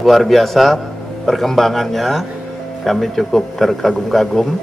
Luar biasa perkembangannya, kami cukup terkagum-kagum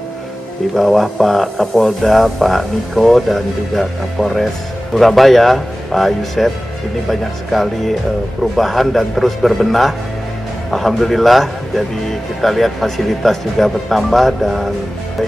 di bawah Pak Kapolda, Pak Niko, dan juga Kapolres Surabaya, Pak Yusef. Ini banyak sekali uh, perubahan dan terus berbenah. Alhamdulillah, jadi kita lihat fasilitas juga bertambah dan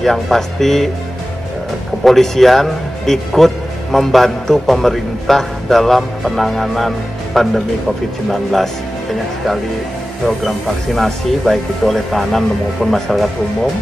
yang pasti uh, kepolisian ikut membantu pemerintah dalam penanganan pandemi COVID-19. Banyak sekali program vaksinasi baik itu oleh tahanan maupun masyarakat umum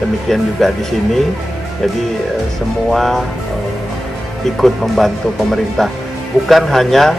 demikian juga di sini. Jadi eh, semua eh, ikut membantu pemerintah, bukan hanya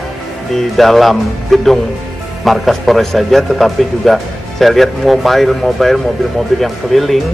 di dalam gedung markas Polres saja, tetapi juga saya lihat mobile, mobile, mobil-mobil yang keliling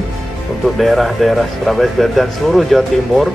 untuk daerah-daerah Surabaya dan seluruh Jawa Timur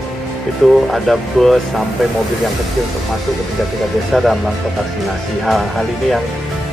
itu ada bus sampai mobil yang kecil untuk masuk ke tiga-tiga desa dalam rangka vaksinasi. Hal, hal ini yang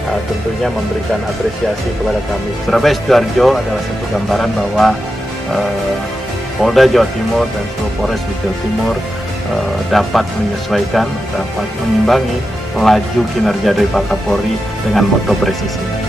uh, tentunya memberikan apresiasi kepada kami. Surabaya Sidoarjo adalah satu gambaran bahwa uh, Polda Jawa Timur dan seluruh Polres di Jawa Timur uh, dapat menyesuaikan, dapat mengimbangi melaju kinerja dari Pak Kapolri dengan moto presisi.